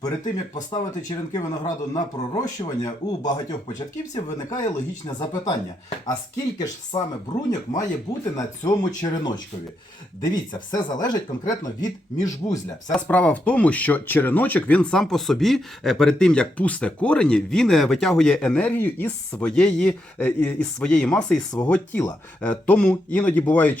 Перед тим як поставити черенки винограду на пророщування, у багатьох початківців виникає логічне запитання: а скільки ж саме бруньок має бути на цьому череночкові? Дивіться, все залежить конкретно від міжвузля. Вся справа в тому, що череночок він сам по собі, е, перед тим як пусте корені, він е, витягує енергію із своєї, е, із своєї маси, із свого тіла. Тому іноді бувають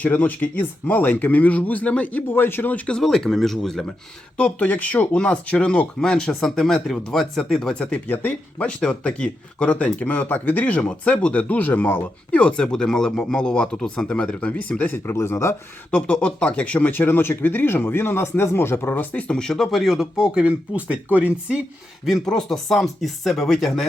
череночки із маленькими міжвузлями і бувають череночки з великими міжвузлями. Тобто, якщо у нас черенок менше сантиметрів 20-25, бачите, от такі коротенькі, ми отак відріжемо, це буде дуже мало. І оце буде мало, маловато тут сантиметрів там 8-10 приблизно. Да? Тобто, от так, якщо ми череночок відріжемо, він у нас не зможе проростись, тому що до періоду, поки він пустить корінці, він просто сам із себе витягне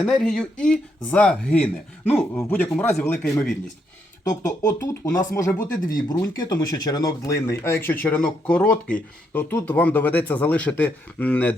енергію і загине. Ну, в будь-якому разі, велика ймовірність. Тобто, отут у нас може бути дві бруньки, тому що черенок длинний. А якщо черенок короткий, то тут вам доведеться залишити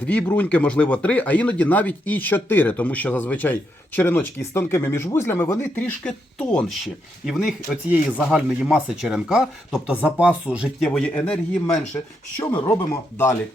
дві бруньки, можливо, три, а іноді навіть і чотири, тому що зазвичай череночки з тонкими міжвузлями вони трішки тонші. І в них оцієї загальної маси черенка, тобто запасу життєвої енергії менше. Що ми робимо далі?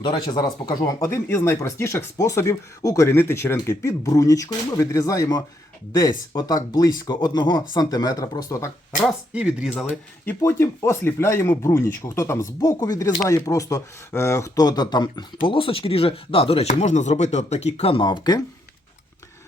До речі, зараз покажу вам один із найпростіших способів укорінити черенки. Під брунічкою ми відрізаємо десь отак близько 1 сантиметра, просто отак раз і відрізали. І потім осліпляємо брунічку. Хто там збоку відрізає, просто е, хто там полосочки ріже. Да, до речі, можна зробити от такі канавки.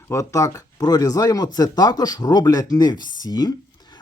Отак прорізаємо. Це також роблять не всі.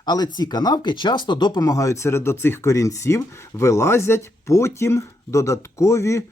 Але ці канавки часто допомагають серед оцих корінців, вилазять потім додаткові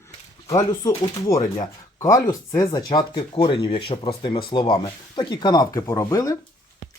калюсоутворення. Калюс це зачатки коренів, якщо простими словами. Такі канавки поробили.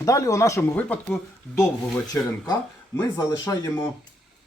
Далі, у нашому випадку, довгого черенка ми залишаємо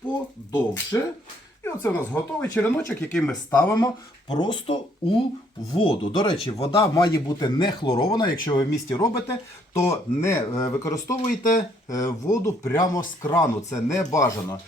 подовше. І оце у нас готовий череночок, який ми ставимо просто у воду. До речі, вода має бути не хлорована. Якщо ви в місті робите, то не е, використовуйте е, воду прямо з крану. Це не бажано.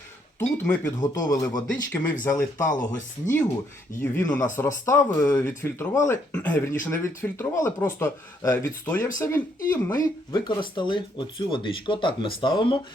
Тут ми підготовили водички, ми взяли талого снігу, він у нас розстав, е, відфільтрували, вірніше не відфільтрували, просто е, відстоявся він, і ми використали оцю водичку. Отак ми ставимо.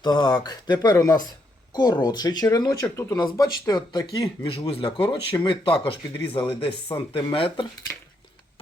Так, тепер у нас коротший череночок. Тут у нас, бачите, от такі міжвузля коротші. Ми також підрізали десь сантиметр.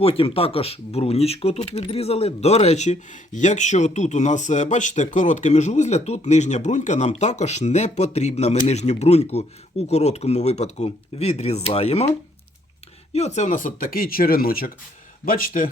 Потім також брунічко тут відрізали. До речі, якщо тут у нас, е, бачите, коротке міжвузля, тут нижня брунька нам також не потрібна. Ми нижню бруньку у короткому випадку відрізаємо. І оце у нас от такий череночок. Бачите,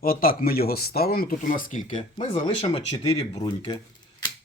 отак ми його ставимо. Тут у нас скільки? Ми залишимо 4 бруньки.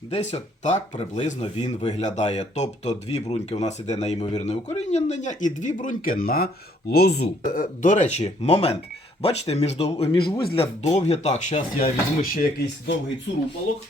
Десь от так приблизно він виглядає. Тобто дві бруньки у нас іде на ймовірне укорінення і дві бруньки на лозу. Е, До речі, момент. Бачите, міждо- міжвузля довгі. Так, зараз я візьму ще якийсь довгий цурупалок.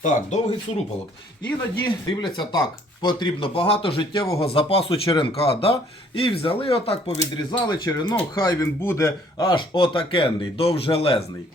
Так, довгий цурупалок. Іноді дивляться так. Потрібно багато життєвого запасу черенка, да? І взяли отак, повідрізали черенок, хай він буде аж отакенний, довжелезний.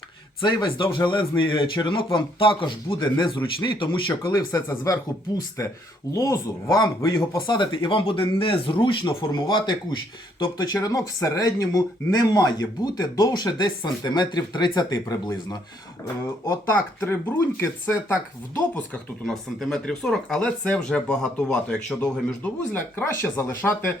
Цей весь довжелезний е, черенок вам також буде незручний, тому що коли все це зверху пусте лозу, вам ви його посадите і вам буде незручно формувати кущ. Тобто черенок в середньому не має бути довше десь сантиметрів 30 приблизно. Е, Отак, три бруньки, це так в допусках тут у нас сантиметрів 40, але це вже багатовато. Якщо довге міждовузля, краще залишати.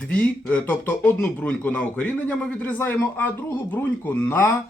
Дві, е, тобто одну бруньку на укорінення ми відрізаємо, а другу бруньку на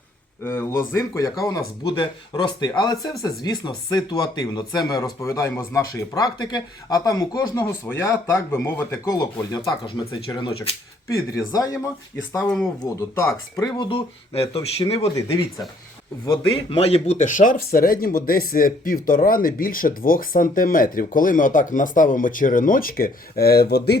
лозинку, яка у нас буде рости. Але це все, звісно, ситуативно. Це ми розповідаємо з нашої практики, а там у кожного своя, так би мовити, колокольня. Також ми цей череночок підрізаємо і ставимо в воду. Так, з приводу е, товщини води. Дивіться. Води має бути шар в середньому десь е, півтора, не більше двох сантиметрів. Коли ми отак наставимо череночки, е, води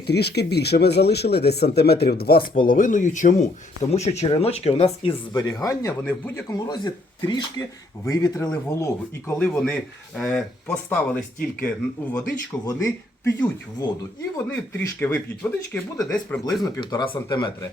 трішки більше ми залишили, десь сантиметрів два з половиною. Чому? Тому що череночки у нас із зберігання вони в будь-якому розі трішки вивітрили вологу. І коли вони е, поставились тільки у водичку, вони п'ють воду. І вони трішки вип'ють водички, і буде десь приблизно півтора сантиметри.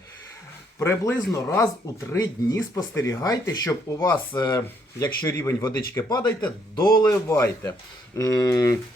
Приблизно раз у три дні спостерігайте, щоб у вас, е, якщо рівень водички падаєте, доливайте.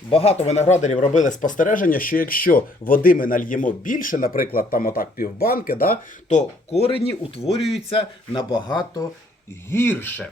Багато виноградарів робили спостереження, що якщо води ми нальємо більше, наприклад, там отак півбанки, да, то корені утворюються набагато гірше.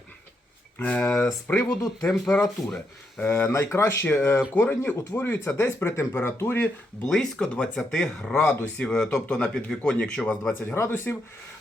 Е, З приводу температури. Е, найкращі е, корені утворюються десь при температурі близько 20 градусів. Тобто на підвіконні, якщо у вас 20 градусів.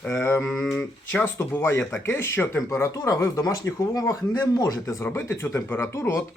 Ем, часто буває таке, що температура, ви в домашніх умовах не можете зробити цю температуру от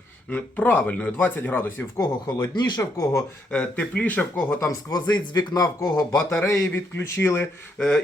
правильною. 20 градусів. В кого холодніше, в кого тепліше, в кого там сквозить з вікна, в кого батареї відключили,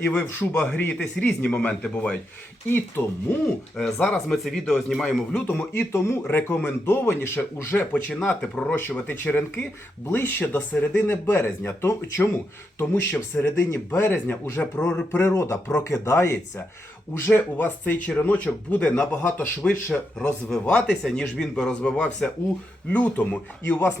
і ви в шубах грієтесь. Різні моменти бувають. І тому зараз ми це відео знімаємо в лютому, і тому рекомендованіше уже починати пророщувати черенки ближче до середини березня. То, чому? Тому що в середині березня уже природа прокидається. Уже у вас цей череночок буде набагато швидше розвиватися, ніж він би розвивався у лютому. І у вас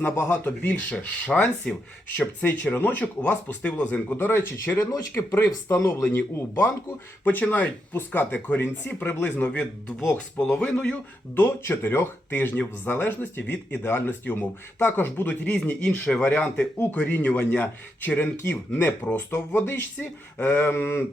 набагато більше шансів, щоб цей череночок у вас пустив лозинку. До речі, череночки при встановленні у банку починають пускати корінці приблизно від 2,5 до 4 тижнів, в залежності від ідеальності умов. Також будуть різні інші варіанти укорінювання черенків не просто в водичці. Ем,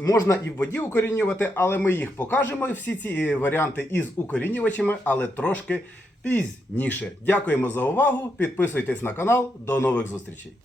Можна і в воді укорінювати, але ми їх покажемо всі ці варіанти із укорінювачами, але трошки пізніше. Дякуємо за увагу. Підписуйтесь на канал. До нових зустрічей.